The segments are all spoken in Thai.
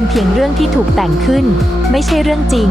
เป็นเพียงเรื่องที่ถูกแต่งขึ้น ไม่ใช่เรื่องจริง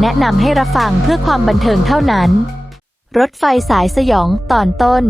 แนะนำให้รับฟังเพื่อความบันเทิงเท่านั้น รถไฟสายสยองตอนต้น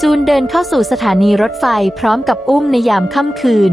จูนเดินเข้าสู่สถานีรถไฟพร้อมกับอุ้มในยามค่ำคืน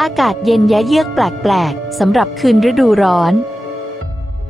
อากาศเย็นแยะเยือกแปลกๆสำหรับคืนฤดูร้อน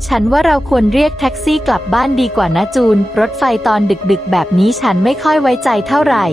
ฉันว่าเราควรเรียกแท็กซี่กลับบ้านดีกว่านะจูน รถไฟตอนดึกๆ แบบนี้ฉันไม่ค่อยไว้ใจเท่าไหร่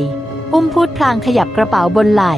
อุ้มพูดพลางขยับกระเป๋าบนไหล่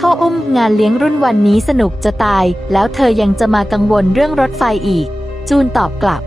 ทษอุ้มงานเลี้ยงรุ่นวันนี้สนุกจะตาย แล้วเธอยังจะมากังวลเรื่องรถไฟอีก จูนตอบกลับ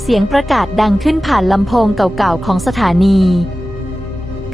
เสียงประกาศดังขึ้นผ่านลำโพงเก่าๆของสถานี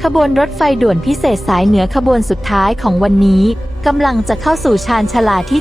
ขบวนรถไฟด่วนพิเศษสายเหนือขบวนสุดท้ายของวันนี้กำลังจะเข้าสู่ชานชลาที่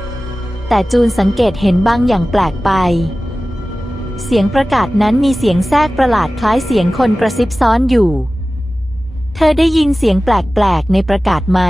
7 แต่จูนสังเกตเห็นบางอย่างแปลกไป เสียงประกาศนั้นมีเสียงแทรกประหลาดคล้ายเสียงคนกระซิบซ้อนอยู่ เธอได้ยินเสียงแปลกๆในประกาศไหม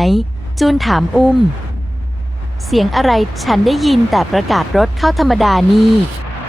จูนถามอุ้ม เสียงอะไรฉันได้ยินแต่ประกาศรถเข้าธรรมดานี่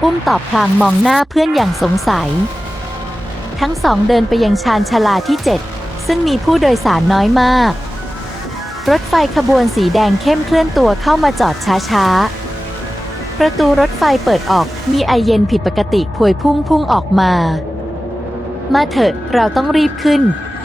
อุ้มตอบพลางมองหน้าเพื่อนอย่างสงสัย ทั้งสองเดินไปยังชานชาลาที่ 7 ซึ่งมีผู้โดยสารน้อยมาก รถไฟขบวนสีแดงเข้มเคลื่อนตัวเข้ามาจอดช้าๆ ประตูรถไฟเปิดออกมีไอเย็นผิดปกติพวยพุ่งพุ่งออกมา มาเถอะเราต้องรีบขึ้น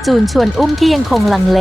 จูนชวนอุ้มที่ยังคงลังเล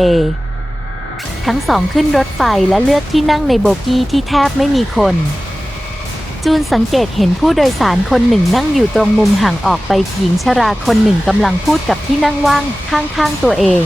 ทั้งสองขึ้นรถไฟและเลือกที่นั่งในโบกี้ที่แทบไม่มีคน จูนสังเกตเห็นผู้โดยสารคนหนึ่งนั่งอยู่ตรงมุมห่างออกไปหญิงชราคนหนึ่งกำลังพูดกับที่นั่งว่างข้างๆตัวเอง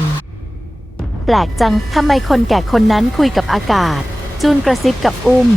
แปลกจังทำไมคนแก่คนนั้นคุยกับอากาศ จูนกระซิบกับอุ้ม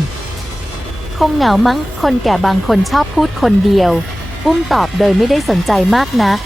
คงเหงามั้ง คนแก่บางคนชอบพูดคนเดียว อุ้มตอบโดยไม่ได้สนใจมากนัก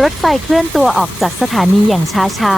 รถไฟเคลื่อนตัวออกจากสถานีอย่างช้า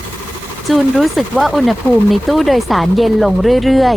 ๆ จูนรู้สึกว่าอุณหภูมิในตู้โดยสารเย็นลงเรื่อย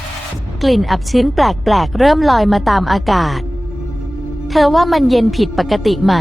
ๆ กลิ่นอับชื้นแปลกๆ เริ่มลอยมาตามอากาศ เธอว่ามันเย็นผิดปกติไหม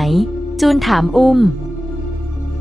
จูนถามอุ้ม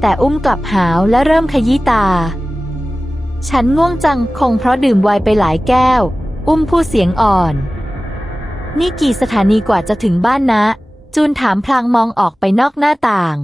แต่อุ้มกลับหาวและเริ่มขยี้ตา ฉันง่วงจังคงเพราะดื่มไวน์ไปหลายแก้ว อุ้มพูดเสียงอ่อน นี่กี่สถานีกว่าจะถึงบ้านนะ จูนถามพลางมองออกไปนอกหน้าต่าง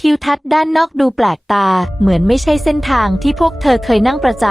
ทิวทัศน์ด้านนอกดูแปลกตาเหมือนไม่ใช่เส้นทางที่พวกเธอเคยนั่งประจ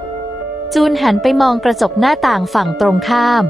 ำจูนหันไปมองกระจกหน้าต่างฝั่งตรงข้าม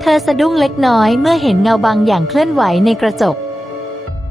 เธอสะดุ้งเล็กน้อยเมื่อเห็นเงาบางอย่างเคลื่อนไหวในกระจก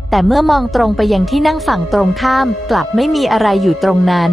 แต่เมื่อมองตรงไปยังที่นั่งฝั่งตรงข้ามกลับไม่มีอะไรอยู่ตรงนั้น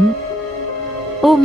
อุ้ม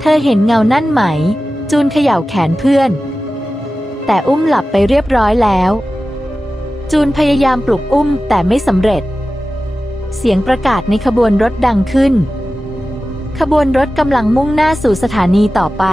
เธอเห็นเงานั่นไหม จูนเขย่าแขนเพื่อน แต่อุ้มหลับไปเรียบร้อยแล้ว จูนพยายามปลุกอุ้มแต่ไม่สำเร็จ เสียงประกาศในขบวนรถดังขึ้น ขบวนรถกำลังมุ่งหน้าสู่สถานีต่อไป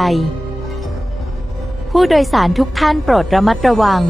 ผู้โดยสารทุกท่านโปรดระมัดระวัง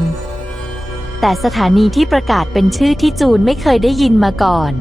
แต่สถานีที่ประกาศเป็นชื่อที่จูนไม่เคยได้ยินมาก่อน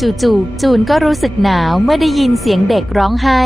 จู่ๆจูนก็รู้สึกหนาวเมื่อได้ยินเสียงเด็กร้องไห้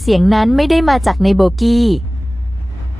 เสียงนั้นไม่ได้มาจากในโบกี้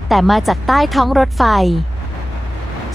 แต่มาจากใต้ท้องรถไฟ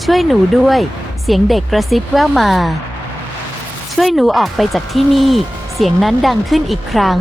ช่วยหนูด้วย เสียงเด็กกระซิบแว่วมา ช่วยหนูออกไปจากที่นี่ เสียงนั้นดังขึ้นอีกครั้ง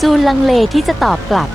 จูนลังเลที่จะตอบกลับ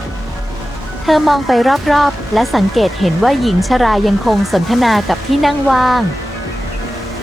เธอมองไปรอบๆ และสังเกตเห็นว่าหญิงชรายังคงสนทนากับที่นั่งว่าง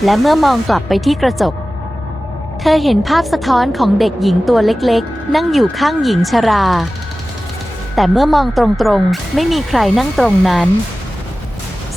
และเมื่อมองกลับไปที่กระจกเธอเห็นภาพสะท้อนของเด็กหญิงตัวเล็กๆ นั่งอยู่ข้างหญิงชรา แต่เมื่อมองตรงๆ ไม่มีใครนั่งตรงนั้น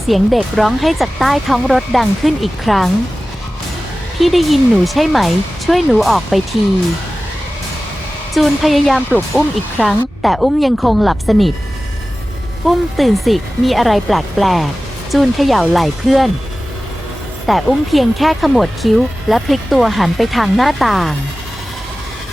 เสียงเด็กร้องให้จากใต้ท้องรถดังขึ้นอีกครั้ง พี่ได้ยินหนูใช่ไหม ช่วยหนูออกไปที จูนพยายามปลุกอุ้มอีกครั้ง แต่อุ้มยังคงหลับสนิท อุ้มตื่นสิ มีอะไรแปลกๆ จูนเขย่าไหล่เพื่อน แต่อุ้มเพียงแค่ขมวดคิ้ว และพลิกตัวหันไปทางหน้าต่าง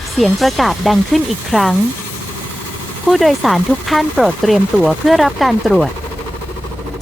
เสียงประกาศดังขึ้นอีกครั้ง ผู้โดยสารทุกท่านโปรดเตรียมตั๋วเพื่อรับการตรวจ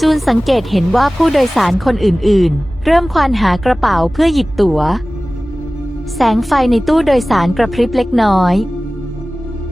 จูนสังเกตเห็นว่าผู้โดยสารคนอื่นๆ เริ่มควานหากระเป๋าเพื่อหยิบตั๋ว แสงไฟในตู้โดยสารกระพริบเล็กน้อย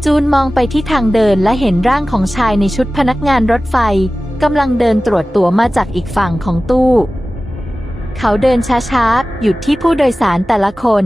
จูนมองไปที่ทางเดินและเห็นร่างของชายในชุดพนักงานรถไฟกำลังเดินตรวจตั๋วมาจากอีกฝั่งของตู้ เขาเดินช้าๆ หยุดที่ผู้โดยสารแต่ละคน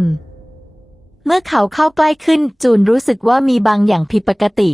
เมื่อเขาเข้าใกล้ขึ้นจูนรู้สึกว่ามีบางอย่างผิดปกติ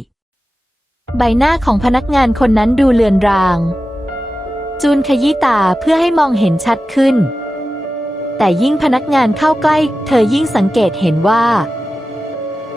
ใบหน้าของพนักงานคนนั้นดูเลือนราง จูนขยี้ตาเพื่อให้มองเห็นชัดขึ้น แต่ยิ่งพนักงานเข้าใกล้ เธอยิ่งสังเกตเห็นว่า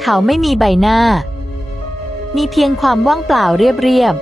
เขาไม่มีใบหน้า มีเพียงความว่างเปล่าเรียบ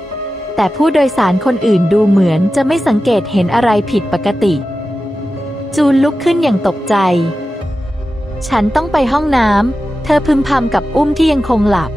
ๆ แต่ผู้โดยสารคนอื่นดูเหมือนจะไม่สังเกตเห็นอะไรผิดปกติ จูนลุกขึ้นอย่างตกใจ ฉันต้องไปห้องน้ำเธอพึมพำกับอุ้มที่ยังคงหลับ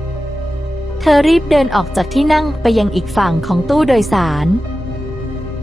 เธอรีบเดินออกจากที่นั่งไปยังอีกฝั่งของตู้โดยสาร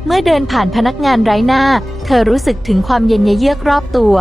เมื่อเดินผ่านพนักงานไร้หน้า เธอรู้สึกถึงความเย็นเยือกรอบตัว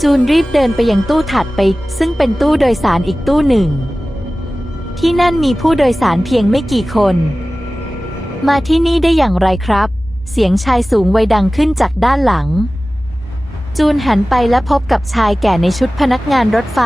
จูนรีบเดินไปยังตู้ถัดไป ซึ่งเป็นตู้โดยสารอีกตู้หนึ่ง ที่นั่นมีผู้โดยสารเพียงไม่กี่คน มาที่นี่ได้อย่างไรครับ เสียงชายสูงวัยดังขึ้นจากด้านหลัง จูนหันไปและพบกับชายแก่ในชุดพนักงานรถไฟ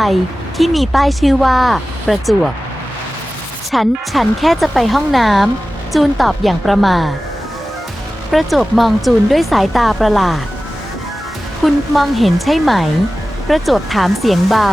ที่มีป้ายชื่อว่า ประจวบ ฉัน ฉันแค่จะไปห้องน้ำ จูนตอบอย่างประมาท ประจวบมองจูนด้วยสายตาประหลาด คุณมองเห็นใช่ไหม ประจวบถามเสียงเบา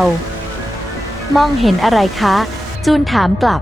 มองเห็นอะไรคะ จูนถามกลับ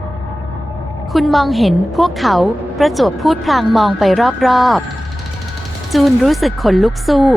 คุณมองเห็นพวกเขา ประจวบพูดพลางมองไปรอบๆ จูนรู้สึกขนลุกสู้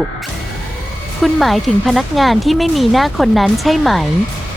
คุณหมายถึงพนักงานที่ไม่มีหน้าคนนั้นใช่ไหม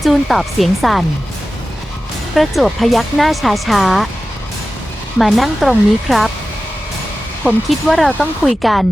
จูนตอบเสียงสั่น ประจวบพยักหน้าช้าๆมานั่งตรงนี้ครับ ผมคิดว่าเราต้องคุยกัน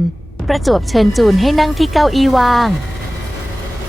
ประจวบเชิญจูนให้นั่งที่เก้าอี้ว่าง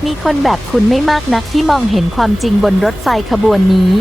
มีคนแบบคุณไม่มากนักที่มองเห็นความจริงบนรถไฟขบวนนี้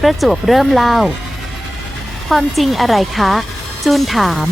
ประจวบเริ่มเล่า ความจริงอะไรคะ จูนถาม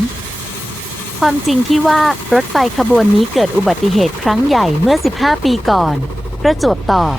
ความจริงที่ว่ารถไฟขบวนนี้เกิดอุบัติเหตุครั้งใหญ่เมื่อ 15 ปีก่อน ประจวบตอบ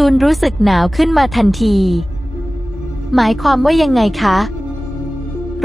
จูนรู้สึกหนาวขึ้นมาทันที หมายความว่ายังไงคะ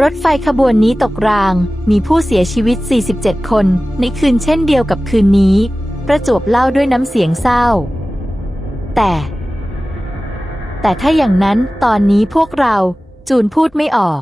รถไฟขบวนนี้ตกราง มีผู้เสียชีวิต 47 คน ในคืนเช่นเดียวกับคืนนี้ ประจวบเล่าด้วยน้ำเสียงเศร้า แต่ แต่ถ้าอย่างนั้นตอนนี้พวกเราจูนพูดไม่ออก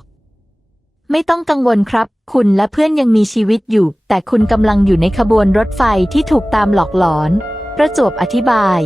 ไม่ต้องกังวลครับ คุณและเพื่อนยังมีชีวิตอยู่ แต่คุณกำลังอยู่ในขบวนรถไฟที่ถูกตามหลอกหลอน ประจวบอธิบาย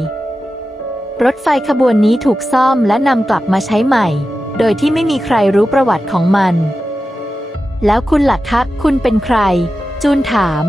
รถไฟขบวนนี้ถูกซ่อมและนำกลับมาใช้ใหม่ โดยที่ไม่มีใครรู้ประวัติของมัน แล้วคุณหล่ะครับคุณเป็นใคร จูนถาม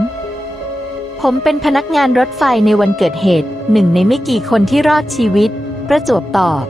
ผมเป็นพนักงานรถไฟในวันเกิดเหตุ หนึ่งในไม่กี่คนที่รอดชีวิต ประจวบตอบ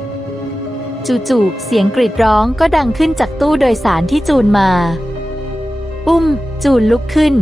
จู่ๆเสียงกรีดร้องก็ดังขึ้นจากตู้โดยสารที่จูนมา อุ้ม จูนลุกขึ้น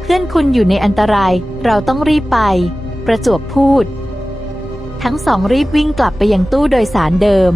เพื่อนคุณอยู่ในอันตราย เราต้องรีบไป ประจวบพูด ทั้งสองรีบวิ่งกลับไปยังตู้โดยสารเดิม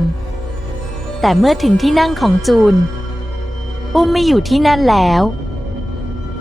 แต่เมื่อถึงที่นั่งของจูน อุ้มไม่อยู่ที่นั่นแล้ว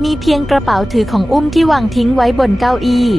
มีเพียงกระเป๋าถือของอุ้มที่วางทิ้งไว้บนเก้าอี้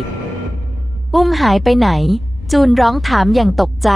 อุ้มหายไปไหน จูนร้องถามอย่างตกใจ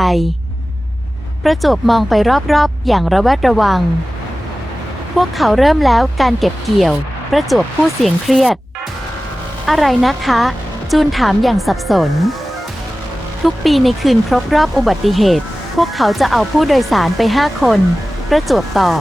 ประจบมองไปรอบๆ อย่างระแวดระวัง พวกเขาเริ่มแล้วการเก็บเกี่ยว ประจวบพูดเสียงเครียด อะไรนะคะ จูนถามอย่างสับสน ทุกปีในคืนครบรอบอุบัติเหตุ พวกเขาจะเอาผู้โดยสารไปห้าคน ประจวบต่อ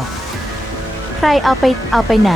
ใครเอาไปเอาไปไหน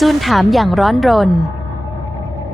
จูนถามอย่างร้อนรน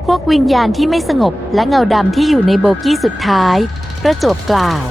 พวกวิญญาณที่ไม่สงบและเงาดำที่อยู่ในโบกี้สุดท้าย ประจวบกล่าว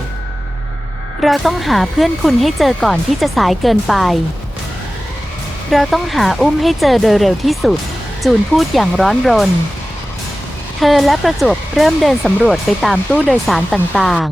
เราต้องหาเพื่อนคุณให้เจอก่อนที่จะสายเกินไป เราต้องหาอุ้มให้เจอโดยเร็วที่สุด จูนพูดอย่างร้อนรน เธอและประจวบเริ่มเดินสำรวจไปตามตู้โดยสารต่าง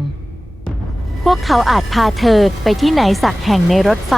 ๆ พวกเขาอาจพาเธอไปที่ไหนสักแห่งในรถไฟ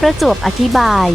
ประจวบอธิบาย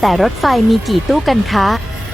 แต่รถไฟมีกี่ตู้กันคะ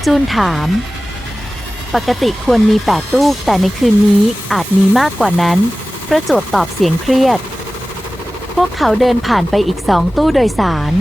จูนถาม ปกติควรมีแปดตู้ แต่ในคืนนี้อาจมีมากกว่านั้น ประจวบตอบเสียงเครียด พวกเขาเดินผ่านไปอีกสองตู้โดยสาร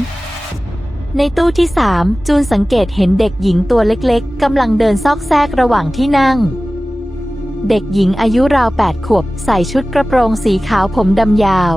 ในตู้ที่สามจูนสังเกตเห็นเด็กหญิงตัวเล็กๆกำลังเดินซอกแซกระหว่างที่นั่ง เด็กหญิงอายุราวแปดขวบ ใส่ชุดกระโปรงสีขาวผมดำยาว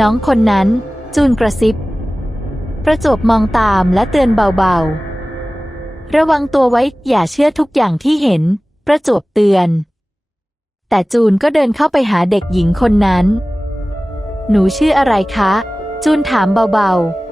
น้องคนนั้น จูนกระซิบ ประจบมองตามและเตือนเบาๆ ระวังตัวไว้อย่าเชื่อทุกอย่างที่เห็น ประจบเตือน แต่จูนก็เดินเข้าไปหาเด็กหญิงคนนั้น หนูชื่ออะไรคะ จูนถามเบาๆ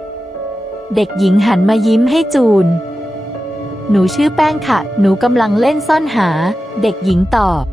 เด็กหญิงหันมายิ้มให้จูน หนูชื่อแป้งค่ะ หนูกำลังเล่นซ่อนหา เด็กหญิงตอบ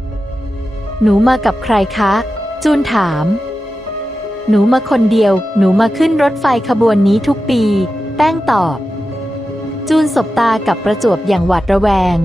หนูมากับใครคะ จูนถาม หนูมาคนเดียว หนูมาขึ้นรถไฟขบวนนี้ทุกปี แป้งตอบ จูนสบตากับประจวบอย่างหวาดระแวง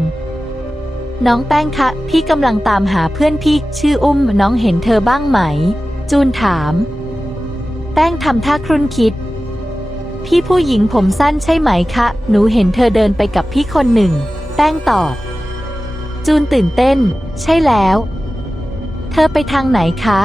น้องแป้งคะ พี่กำลังตามหาเพื่อนพี่ ชื่ออุ้ม น้องเห็นเธอบ้างไหม จูนถาม แป้งทำท่าครุ่นคิด พี่ผู้หญิงผมสั้นใช่ไหมคะ หนูเห็นเธอเดินไปกับพี่คนหนึ่ง แป้งตอบ จูนตื่นเต้น ใช่แล้ว เธอไปทางไหนคะ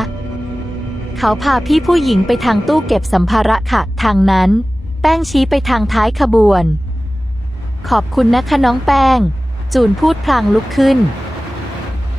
เขาพาพี่ผู้หญิงไปทางตู้เก็บสัมภาระค่ะ ทางนั้น แป้งชี้ไปทางท้ายขบวน ขอบคุณนะคะน้องแป้ง จูนพูดพลางลุกขึ้น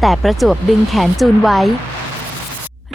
แต่ประจวบดึงแขนจูนไว้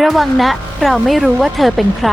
ระวังนะ เราไม่รู้ว่าเธอเป็นใคร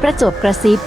ประจวบกระซิบ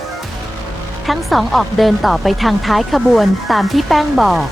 ทั้งสองออกเดินต่อไปทางท้ายขบวนตามที่แป้งบอก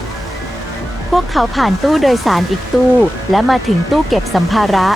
พวกเขาผ่านตู้โดยสารอีกตู้ และมาถึงตู้เก็บสัมภาระ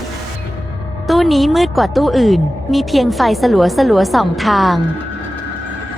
ตู้นี้มืดกว่าตู้อื่น มีเพียงไฟสลัวสลัวสองทาง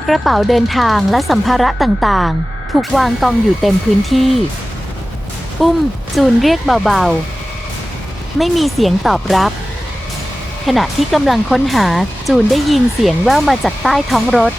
กระเป๋าเดินทางและสัมภาระต่างๆ ถูกวางกองอยู่เต็มพื้นที่ อุ้ม จูนเรียกเบาๆ ไม่มีเสียงตอบรับขณะที่กำลังค้นหาจูนได้ยินเสียงแว่วมาจากใต้ท้องรถ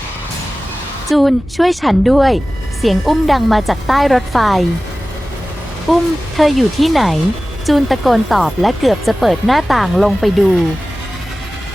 จูน ช่วยฉันด้วย เสียงอุ้มดังมาจากใต้รถไฟ อุ้ม เธออยู่ที่ไหน จูนตะโกนตอบและเกือบจะเปิดหน้าต่างลงไปดู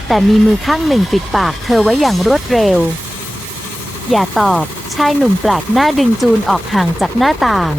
แต่มีมือข้างหนึ่งปิดปากเธอไว้อย่างรวดเร็ว อย่าตอบ ชายหนุ่มแปลกหน้าดึงจูนออกห่างจากหน้าต่าง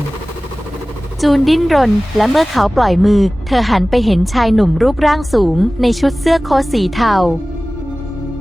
จูนดิ้นรน และเมื่อเขาปล่อยมือ เธอหันไปเห็นชายหนุ่มรูปร่างสูง ในชุดเสื้อโค้ทสีเทา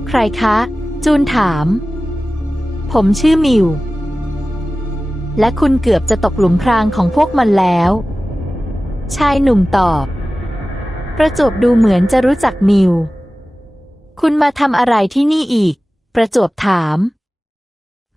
ใครคะ จูนถาม ผมชื่อมิว และคุณเกือบจะตกหลุมพรางของพวกมันแล้ว ชายหนุ่มตอบ ประจวบดูเหมือนจะรู้จักมิว คุณมาทำอะไรที่นี่อีก ประจวบถาม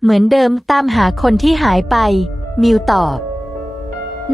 เหมือนเดิมตามหาคนที่หายไป มิวตอบ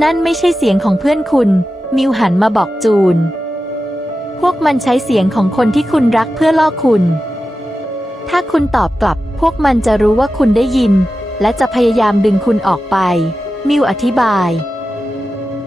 นั่นไม่ใช่เสียงของเพื่อนคุณ มิวหันมาบอกจูน พวกมันใช้เสียงของคนที่คุณรักเพื่อล่อคุณ ถ้าคุณตอบกลับ พวกมันจะรู้ว่าคุณได้ยิน และจะพยายามดึงคุณออกไป มิวอธิบาย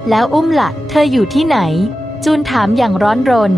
แล้วอุ้มละ่ะ เธออยู่ที่ไหน จูนถามอย่างร้อนรน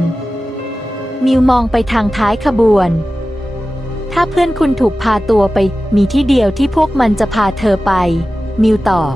มิวมองไปทางท้ายขบวน ถ้าเพื่อนคุณถูกพาตัวไป มีที่เดียวที่พวกมันจะพาเธอไป มิวตอบ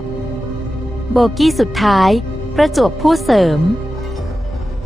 โบกี้สุดท้าย ประจวบพูดเสริม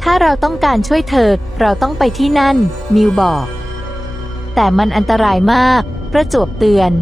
ถ้าเราต้องการช่วยเธอ เราต้องไปที่นั่น มิวบอก แต่มันอันตรายมาก ประจวบเตือน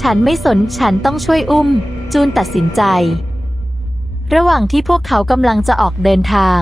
ฉันไม่สนฉันต้องช่วยอุ้ม จูนตัดสินใจ ระหว่างที่พวกเขากำลังจะออกเดินทาง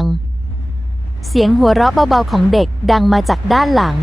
เสียงหัวเราะเบาๆของเด็กดังมาจากด้านหลัง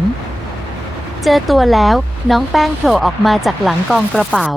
เจอตัวแล้วน้องแป้งโผล่ออกมาจากหลังกองกระเป๋า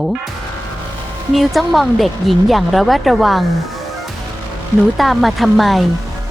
มิวจ้องมองเด็กหญิงอย่างระแวดระวัง หนูตามมาทำไม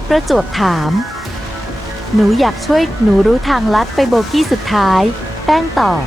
ประจวบถาม หนูอยากช่วย หนูรู้ทางลัดไปโบกี้สุดท้าย แป้งตอบ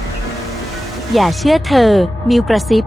อย่าเชื่อเธอ มิวกระซิบ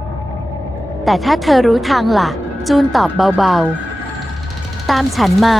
แต่ถ้าเธอรู้ทางล่ะ จูนตอบเบาๆ ตามฉันมา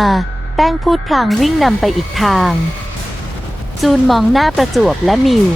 แป้งพูดพลางวิ่งนำไปอีกทาง จูนมองหน้าประจวบและมิว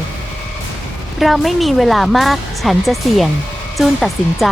เราไม่มีเวลามาก ฉันจะเสี่ยง จูนตัดสินใจ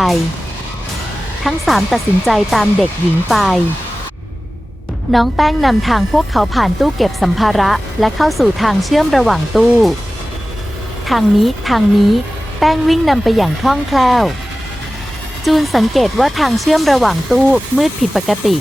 ทั้งสามตัดสินใจตามเด็กหญิงไป น้องแป้งนำทางพวกเขาผ่านตู้เก็บสัมภาระ และเข้าสู่ทางเชื่อมระหว่างตู้ ทางนี้ทางนี้ แป้งวิ่งนำไปอย่างคล่องแคล่ว จูนสังเกตว่าทางเชื่อมระหว่างตู้มืดผิดปกติ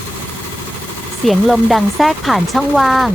เสียงลมดังแทรกผ่านช่องว่าง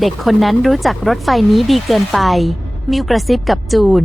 เด็กคนนั้นรู้จักรถไฟนี้ดีเกินไป มิวกระซิบกับจูน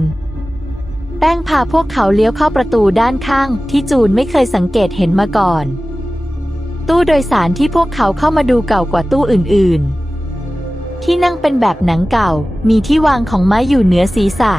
แป้งพาพวกเขาเลี้ยวเข้าประตูด้านข้างที่จูนไม่เคยสังเกตเห็นมาก่อน ตู้โดยสารที่พวกเขาเข้ามาดูเก่ากว่าตู้อื่นๆ ที่นั่งเป็นแบบหนังเก่า มีที่วางของไม้อยู่เหนือศีรษะ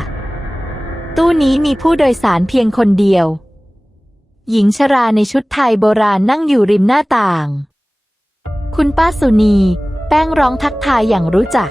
ตู้นี้มีผู้โดยสารเพียงคนเดียว หญิงชราในชุดไทยโบราณนั่งอยู่ริมหน้าต่าง คุณป้าสุนี แป้งร้องทักทายอย่างรู้จัก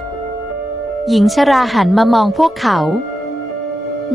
หญิงชราหันมามองพวกเขา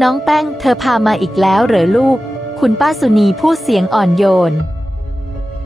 น้องแป้งเธอพามาอีกแล้วเหรอลูก คุณป้าสุนีพูดเสียงอ่อนโยน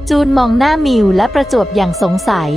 จูนมองหน้ามิวและประจวบอย่างสงสัย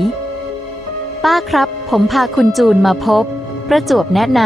ป้าครับ ผมพาคุณจูนมาพบ ประจวบแนะน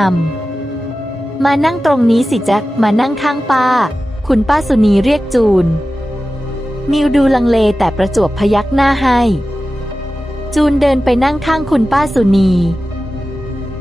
ำ มานั่งตรงนี้สิแจ็ค มานั่งข้างป้า คุณป้าสุนีเรียกจูน มิวดูลังเลแต่ประจวบพยักหน้าให้ จูนเดินไปนั่งข้างคุณป้าสุนี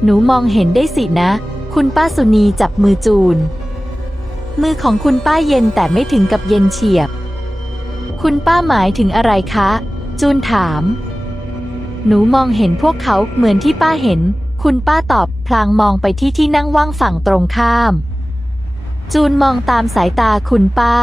หนูมองเห็นได้สินะ คุณป้าสุนีจับมือจูน มือของคุณป้าเย็นแต่ไม่ถึงกับเย็นเฉียบ คุณป้าหมายถึงอะไรคะ จูนถาม หนูมองเห็นพวกเขาเหมือนที่ป้าเห็น คุณป้าตอบพลางมองไปที่ที่นั่งว่างฝั่งตรงข้าม จูนมองตามสายตาคุณป้า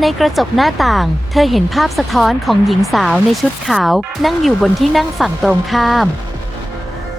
ในกระจกหน้าต่าง เธอเห็นภาพสะท้อนของหญิงสาวในชุดขาว นั่งอยู่บนที่นั่งฝั่งตรงข้าม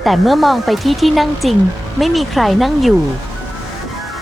แต่เมื่อมองไปที่ที่นั่งจริง ไม่มีใครนั่งอยู่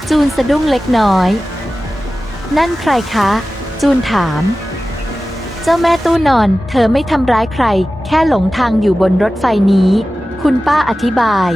จูนสะดุ้งเล็กน้อย นั่นใครคะ จูนถาม เจ้าแม่ตู้นอน เธอไม่ทำร้ายใคร แค่หลงทางอยู่บนรถไฟนี้ คุณป้าอธิบาย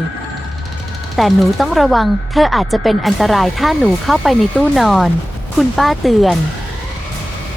แต่หนูต้องระวัง เธออาจจะเป็นอันตรายถ้าหนูเข้าไปในตู้นอน คุณป้าเตือน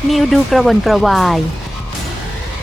มิวดูกระวนกระวาย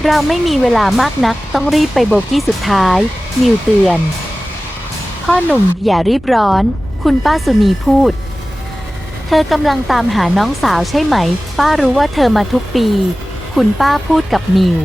เราไม่มีเวลามากนัก ต้องรีบไปโบกี้สุดท้าย มิวเตือน พ่อหนุ่มอย่ารีบร้อน คุณป้าสุนีพูด เธอกำลังตามหาน้องสาวใช่ไหม ป้ารู้ว่าเธอมาทุกปี คุณป้าพูดกับมิว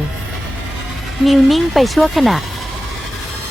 มิวนิ่งไปชั่วขณะ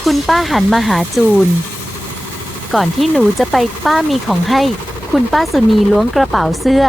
คุณป้าหันมาหาจูน ก่อนที่หนูจะไปป้ามีของให้ คุณป้าสุนีล้วงกระเป๋าเสื้อ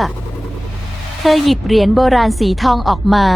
เธอหยิบเหรียญโบราณสีทองออกมา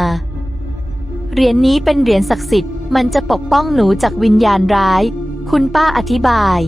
เหรียญนี้เป็นเหรียญศักดิ์สิทธิ์ มันจะปกป้องหนูจากวิญญาณร้าย คุณป้าอธิบาย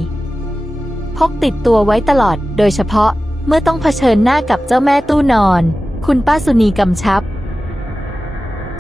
พกติดตัวไว้ตลอด โดยเฉพาะ เมื่อต้องเผชิญหน้ากับเจ้าแม่ตู้นอน คุณป้าสุนีกำชับ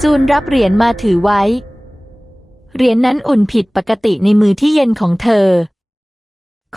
จูนรับเหรียญมาถือไว้ เหรียญนั้นอุ่นผิดปกติในมือที่เย็นของเธอ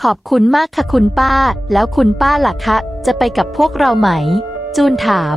ขอบคุณมากค่ะคุณป้า แล้วคุณป้าล่ะคะ จะไปกับพวกเราไหม จูนถาม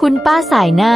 คุณป้าสายหน้า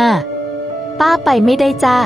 ป้าไปไม่ได้จ้า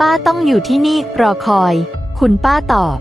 ป้าต้องอยู่ที่นี่รอคอย คุณป้าตอบ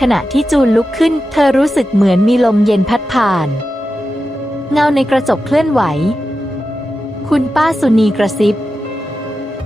ขณะที่จูนลุกขึ้น เธอรู้สึกเหมือนมีลมเย็นพัดผ่าน เงาในกระจกเคลื่อนไหว คุณป้าสุนีกระซิบ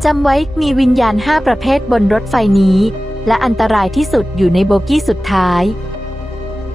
จำไว้มีวิญญาณห้าประเภทบนรถไฟนี้ และอันตรายที่สุดอยู่ในโบกี้สุดท้าย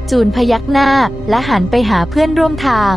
จูนพยักหน้าและหันไปหาเพื่อนร่วมทาง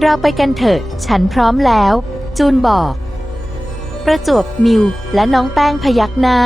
เราไปกันเถอะ ฉันพร้อมแล้ว จูนบอก ประจวบมิวและน้องแป้งพยักหน้า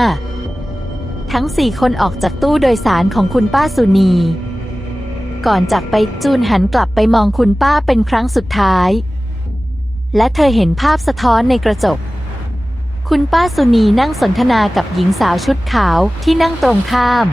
ทั้งสี่คนออกจากตู้โดยสารของคุณป้าสุนี ก่อนจากไปจูนหันกลับไปมองคุณป้าเป็นครั้งสุดท้าย และเธอเห็นภาพสะท้อนในกระจก คุณป้าสุนีนั่งสนทนากับหญิงสาวชุดขาวที่นั่งตรงข้าม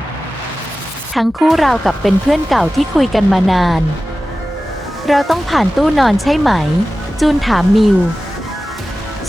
ทั้งคู่เรากับเป็นเพื่อนเก่าที่คุยกันมานาน เราต้องผ่านตู้นอนใช่ไหม จูนถามมิว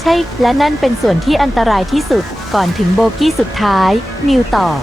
ใช่ และนั่นเป็นส่วนที่อันตรายที่สุด ก่อนถึงโบกี้สุดท้าย มิวตอบ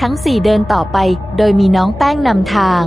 ทั้งสี่เดินต่อไป โดยมีน้องแป้งนำทาง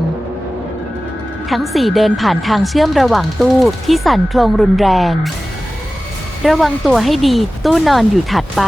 ทั้งสี่เดินผ่านทางเชื่อมระหว่างตู้ที่สั่นโคลงรุนแรง ระวังตัวให้ดี ตู้นอนอยู่ถัดไป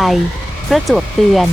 ประจวบเตือน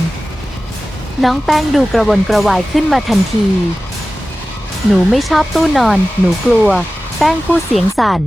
น้องแป้งดูกระวนกระวายขึ้นมาทันที หนูไม่ชอบตู้นอน หนูกลัว แป้งพูดเสียงสั่น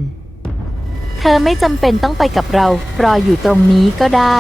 เธอไม่จำเป็นต้องไปกับเรา รออยู่ตรงนี้ก็ได้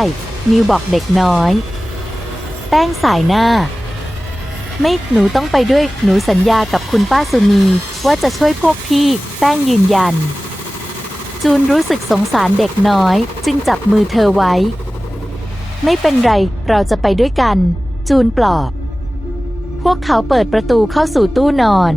มิวบอกเด็กน้อย แป้งสายหน้า ไม่หนูต้องไปด้วย หนูสัญญากับคุณป้าสุนี ว่าจะช่วยพวกพี่ แป้งยืนยัน จูนรู้สึกสงสารเด็กน้อย จึงจับมือเธอไว้ ไม่เป็นไร เราจะไปด้วยกัน จูนปลอบ พวกเขาเปิดประตูเข้าสู่ตู้นอน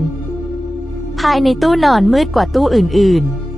ภายในตู้นอนมืดกว่าตู้อื่นๆ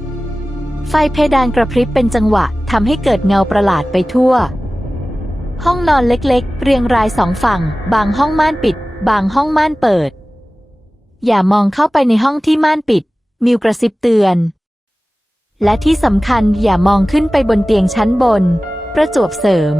ไฟเพดานกระพริบเป็นจังหวะทำให้เกิดเงาประหลาดไปทั่ว ห้องนอนเล็กๆ เรียงรายสองฝั่ง บางห้องม่านปิด บางห้องม่านเปิด อย่ามองเข้าไปในห้องที่ม่านปิด มิวกระซิบเตือน และที่สำคัญอย่ามองขึ้นไปบนเตียงชั้นบน ประจวบเสริม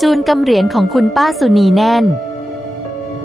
จูนกำเหรียญของคุณป้าสุนีแน่น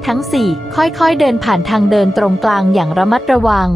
ทั้งสี่ค่อยๆเดินผ่านทางเดินตรงกลางอย่างระมัดระวัง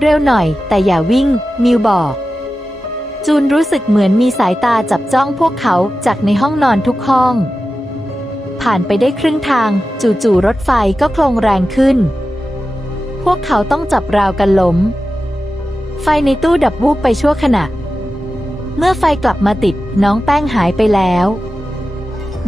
เร็วหน่อย แต่อย่าวิ่ง มิวบอก จูนรู้สึกเหมือนมีสายตาจับจ้องพวกเขาจากในห้องนอนทุกห้อง ผ่านไปได้ครึ่งทาง จู่ๆรถไฟก็โคลงแรงขึ้น พวกเขาต้องจับราวกันล้ม ไฟในตู้ดับวูบไปชั่วขณะ เมื่อไฟกลับมาติดน้องแป้งหายไปแล้ว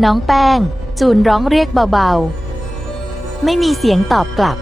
น้องแป้ง จูนร้องเรียกเบาๆ ไม่มีเสียงตอบกลับ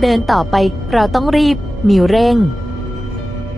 เดินต่อไปเราต้องรีบ มิวเร่ง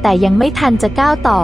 แต่ยังไม่ทันจะก้าวต่อ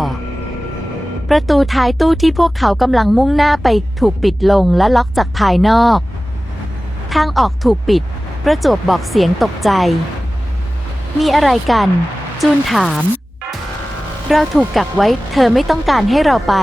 ประตูท้ายตู้ที่พวกเขากำลังมุ่งหน้าไปถูกปิดลงและล็อกจากภายนอก ทางออกถูกปิด ประจวบบอกเสียงตกใจ มีอะไรกัน จูนถาม เราถูกกักไว้ เธอไม่ต้องการให้เราไป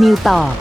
มิวตอบ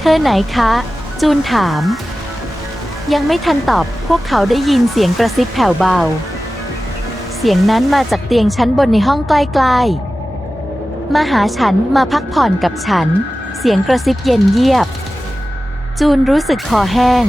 เธอไหนคะ จูนถามยังไม่ทันตอบ พวกเขาได้ยินเสียงกระซิบแผ่วเบา สียงนั้นมาจากเตียงชั้นบนในห้องใกล้ๆ มาหาฉันมาพักผ่อนกับฉัน เสียงกระซิบเย็นเยียบ จูนรู้สึกคอแห้ง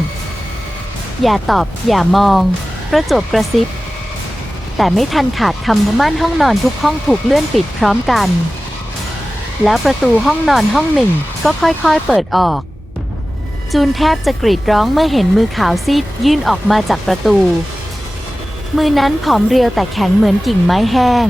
อย่าตอบ อย่ามอง ประจบกระซิบ แต่ไม่ทันขาดคำม่านห้องนอนทุกห้องถูกเลื่อนปิดพร้อมกัน แล้วประตูห้องนอนห้องหนึ่งก็ค่อยๆเปิดออก จูนแทบจะกรีดร้องเมื่อเห็นมือขาวซีดยื่นออกมาจากประตู มือนั้นผอมเรียวแต่แข็งเหมือนกิ่งไม้แห้ง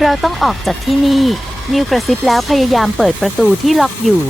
เราต้องออกจากที่นี่ นิวกระซิบแล้วพยายามเปิดประตูที่ล็อกอยู่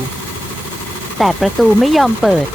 แต่ประตูไม่ยอมเปิด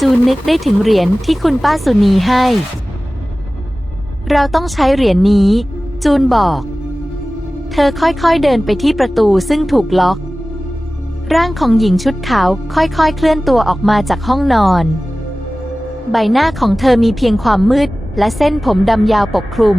จูนนึกได้ถึงเหรียญที่คุณป้าสุนีให้ เราต้องใช้เหรียญนี้ จูนบอก เธอค่อยๆเดินไปที่ประตูซึ่งถูกล็อก ร่างของหญิงชุดขาวค่อยๆเคลื่อนตัวออกมาจากห้องนอน ใบหน้าของเธอมีเพียงความมืด และเส้นผมดำยาวปกคลุม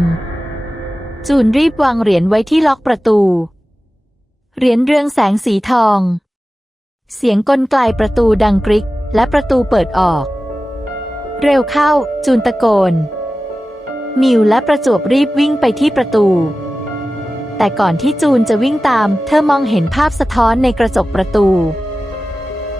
จูนรีบวางเหรียญไว้ที่ล็อกประตู เหรียญเรืองแสงสีทอง เสียงกลไกประตูดังกริก และประตูเปิดออก เร็วเข้า จูนตะโกนมิวและประจวบรีบวิ่งไปที่ประตู แต่ก่อนที่จูนจะวิ่งตาม เธอมองเห็นภาพสะท้อนในกระจกประตู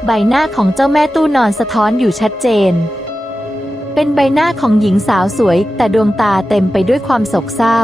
ใบหน้าของเจ้าแม่ตู้นอนสะท้อนอยู่ชัดเจน เป็นใบหน้าของหญิงสาวสวย แต่ดวงตาเต็มไปด้วยความโศกเศร้า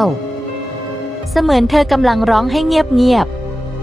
เสมือนเธอกำลังร้องให้เงียบ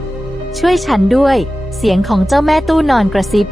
ๆช่วยฉันด้วย เสียงของเจ้าแม่ตู้นอนกระซิบ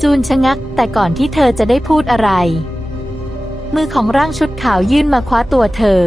จูนชะงัก แต่ก่อนที่เธอจะได้พูดอะไร มือของร่างชุดขาวยื่นมาคว้าตัวเธอ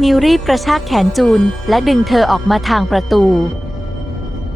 มิวรีบกระชากแขนจูน และดึงเธอออกมาทางประตู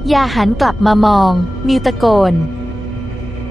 อย่าหันกลับมามอง มิวตะโกน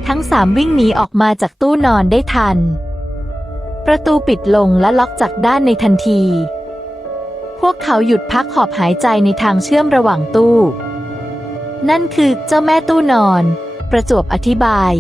ทั้งสามวิ่งหนีออกมาจากตู้นอนได้ทัน ประตูปิดลงและล็อกจากด้านในทันที พวกเขาหยุดพักหอบหายใจในทางเชื่อมระหว่างตู้ นั่นคือเจ้าแม่ตู้นอน ประจวบอธิบาย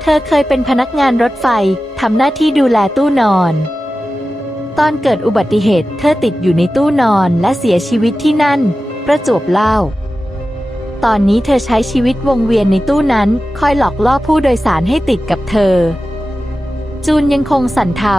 เธอเคยเป็นพนักงานรถไฟทำหน้าที่ดูแลตู้นอน ตอนเกิดอุบัติเหตุเธอติดอยู่ในตู้นอนและเสียชีวิตที่นั่น ประจวบเล่า ตอนนี้เธอใช้ชีวิตวงเวียนในตู้นั้น คอยหลอกล่อผู้โดยสารให้ติดกับเธอ จูนยังคงสั่นเทา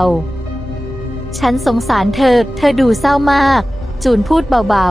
ฉันสงสารเธอ เธอดูเศร้ามาก จูนพูดเบา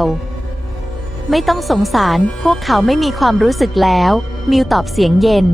ๆ ไม่ต้องสงสาร พวกเขาไม่มีความรู้สึกแล้ว มิวตอบเสียงเย็น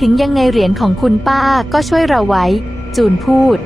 ถึงยังไงเหรียญของคุณป้าก็ช่วยเราไว้ จูนพูด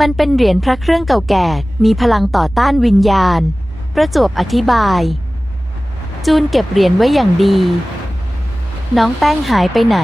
มันเป็นเหรียญพระเครื่องเก่าแก่ มีพลังต่อต้านวิญญาณ ประจวบอธิบาย จูนเก็บเหรียญไว้อย่างดี น้องแป้งหายไปไหน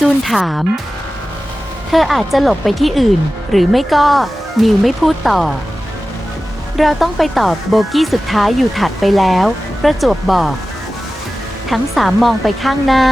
จูนถาม เธออาจจะหลบไปที่อื่น หรือไม่ก็มิวไม่พูดต่อ เราต้องไปตอบโบกี้สุดท้ายอยู่ถัดไปแล้ว ประจวบบอก ทั้งสามมองไปข้างหน้า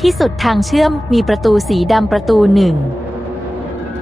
ที่สุดทางเชื่อมมีประตูสีดำประตูหนึ่ง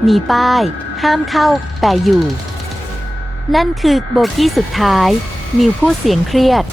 มีป้าย ห้ามเข้า แต่อยู่ นั่นคือโบกี้สุดท้าย มิวพูดเสียงเครียด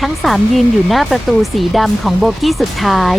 ทั้งสามยืนอยู่หน้าประตูสีดำของโบกี้สุดท้าย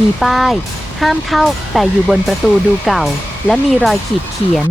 มีป้าย ห้ามเข้าแต่อยู่บนประตูดูเก่า และมีรอยขีดเขียน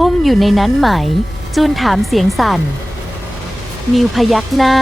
อุ้มอยู่ในนั้นไหม จูนถามเสียงสั่นมิวพยักหน้า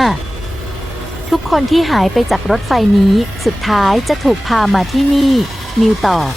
ทุกคนที่หายไปจากรถไฟนี้สุดท้ายจะถูกพามาที่นี่มิวตอบ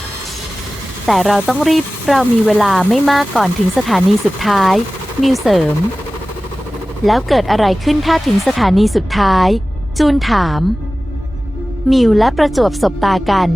แต่เราต้องรีบ เรามีเวลาไม่มากก่อนถึงสถานีสุดท้าย มิวเสริม แล้วเกิดอะไรขึ้นถ้าถึงสถานีสุดท้าย จูนถามมิวและประจวบสบตากัน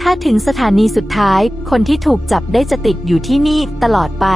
ถ้าถึงสถานีสุดท้าย คนที่ถูกจับได้จะติดอยู่ที่นี่ตลอดไป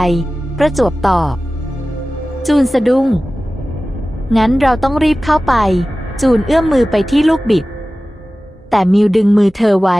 ประจวบตอบ จูนสะดุ้ง งั้นเราต้องรีบเข้าไป จูนเอื้อมมือไปที่ลูกบิด แต่มิวดึงมือเธอไว้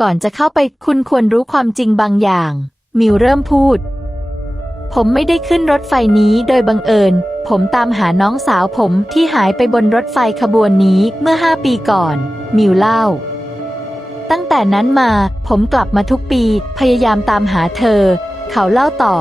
ก่อนจะเข้าไปคุณควรรู้ความจริงบางอย่าง มิวเริ่มพูด ผมไม่ได้ขึ้นรถไฟนี้โดยบังเอิญ ผมตามหาน้องสาวผมที่หายไปบนรถไฟขบวนนี้เมื่อห้าปีก่อน มิวเล่า ตั้งแต่นั้นมาผมกลับมาทุกปีพยายามตามหาเธอ เขาเล่าต่อ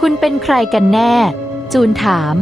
คุณเป็นใครกันแน่ จูนถาม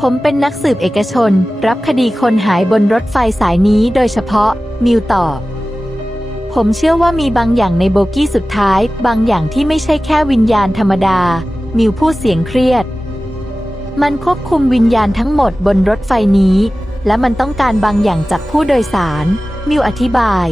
ผมเป็นนักสืบเอกชน รับคดีคนหายบนรถไฟสายนี้โดยเฉพาะ มิวตอบ ผมเชื่อว่ามีบางอย่างในโบกี้สุดท้าย บางอย่างที่ไม่ใช่แค่วิญญาณธรรมดา มิวพูดเสียงเครียด มันควบคุมวิญญาณทั้งหมดบนรถไฟนี้ และมันต้องการบางอย่างจากผู้โดยสาร มิวอธิบาย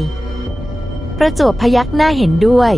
ประจวบพยักหน้าเห็นด้วย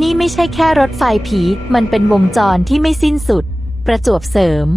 นี่ไม่ใช่แค่รถไฟผี มันเป็นวงจรที่ไม่สิ้นสุด ประจวบเสริม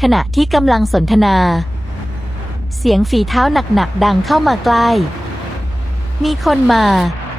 ขณะที่กำลังสนทนา เสียงฝีเท้าหนักๆดังเข้ามาใกล้ มีคนมา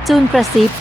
จูนกระซิบ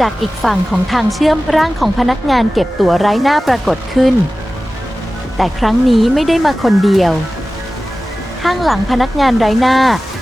จากอีกฝั่งของทางเชื่อมร่างของพนักงานเก็บตั๋วไร้หน้าปรากฏขึ้น แต่ครั้งนี้ไม่ได้มาคนเดียว ข้างหลังพนักงานไร้หน้า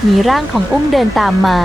มีร่างของอุ้มเดินตามมา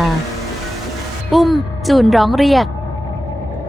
อุ้ม จูนร้องเรียก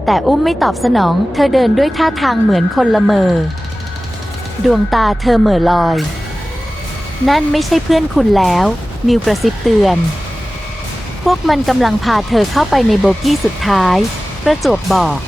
แต่อุ้มไม่ตอบสนอง เธอเดินด้วยท่าทางเหมือนคนละเมอ ดวงตาเธอเหม่อลอย นั่นไม่ใช่เพื่อนคุณแล้ว มิวกระซิบเตือน พวกมันกำลังพาเธอเข้าไปในโบกี้สุดท้าย ประจวบบอก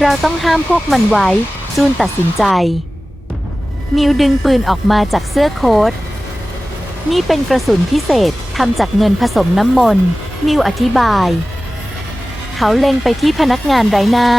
เราต้องห้ามพวกมันไว้ จูนตัดสินใจ มิวดึงปืนออกมาจากเสื้อโค้ท นี่เป็นกระสุนพิเศษทำจากเงินผสมน้ำมนต์มิวอธิบาย เขาเล็งไปที่พนักงานไร้หน้า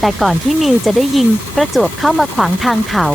แต่ก่อนที่มิวจะได้ยิงประจวบเข้ามาขวางทางเขา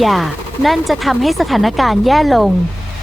อย่า นั่นจะทำให้สถานการณ์แย่ลง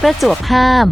ประจวบห้าม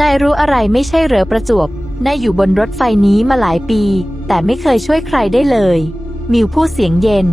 นายรู้อะไรไม่ใช่เหรอประจวบ นายอยู่บนรถไฟนี้มาหลายปี แต่ไม่เคยช่วยใครได้เลย มิวพูดเสียงเย็น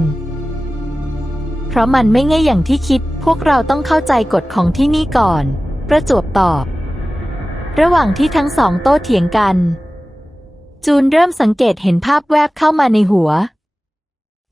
เพราะมันไม่ง่ายอย่างที่คิด พวกเราต้องเข้าใจกฎของที่นี่ก่อน ประจวบตอบ ระหว่างที่ทั้งสองโต้เถียงกัน จูนเริ่มสังเกตเห็นภาพแวบเข้ามาในหัว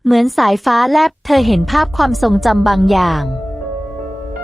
เหมือนสายฟ้าแลบ เธอเห็นภาพความทรงจำบางอย่าง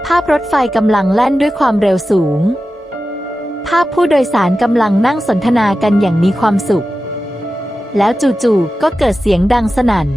ภาพรถไฟกำลังแล่นด้วยความเร็วสูง ภาพผู้โดยสารกำลังนั่งสนทนากันอย่างมีความสุข แล้วจู่ๆก็เกิดเสียงดังสนั่น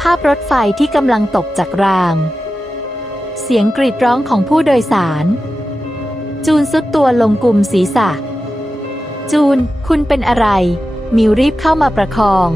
ภาพรถไฟที่กำลังตกจากราง เสียงกรีดร้องของผู้โดยสาร จูนสุดตัวลงกลุ่มศีรษะ จูน คุณเป็นอะไร มิวรีบเข้ามาประคอง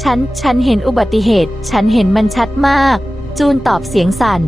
ฉัน ฉันเห็นอุบัติเหตุ ฉันเห็นมันชัดมาก จูนตอบเสียงสั่น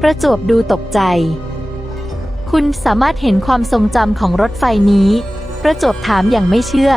ประจวบดูตกใจ คุณสามารถเห็นความทรงจำของรถไฟนี้ ประจวบถามอย่างไม่เชื่อ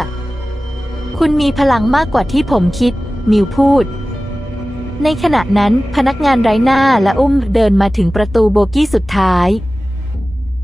คุณมีพลังมากกว่าที่ผมคิด มิวพูด ในขณะนั้นพนักงานไร้หน้าและอุ้มเดินมาถึงประตูโบกี้สุดท้าย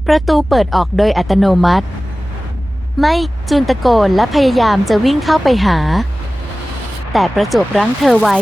ประตูเปิดออกโดยอัตโนมัติ ไม่จูนตะโกนและพยายามจะวิ่งเข้าไปหา แต่ประจวบรั้งเธอไว้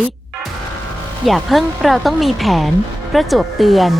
อย่าเพิ่งเราต้องมีแผน ประจวบเตือน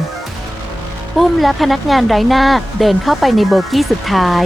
อุ้มและพนักงานไร้หน้าเดินเข้าไปในโบกี้สุดท้าย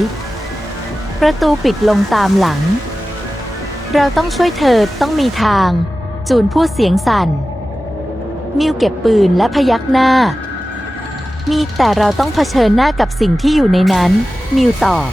ประตูปิดลงตามหลัง เราต้องช่วยเธอต้องมีทาง จูนพูดเสียงสั่นมิวเก็บปืนและพยักหน้า มีแต่เราต้องเผชิญหน้ากับสิ่งที่อยู่ในนั้นมิวตอบ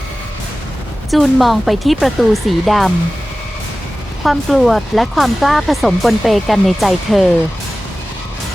จูนมองไปที่ประตูสีดำ ความกลัวและความกล้าผสมปนเปกันในใจเธอ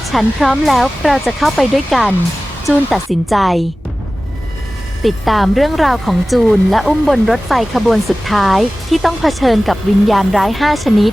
ฉันพร้อมแล้วเราจะเข้าไปด้วยกัน จูนตัดสินใจ ติดตามเรื่องราวของจูนและอุ้มบนรถไฟขบวนสุดท้ายที่ต้องเผชิญกับวิญญาณร้าย 5 ชนิด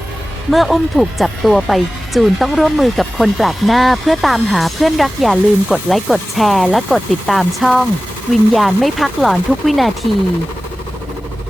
เมื่ออุ้มถูกจับตัวไป จูนต้องร่วมมือกับคนแปลกหน้าเพื่อตามหาเพื่อนรักอย่าลืมกดไลค์กดแชร์ และกดติดตามช่อง วิญญาณไม่พักหลอนทุกวินาที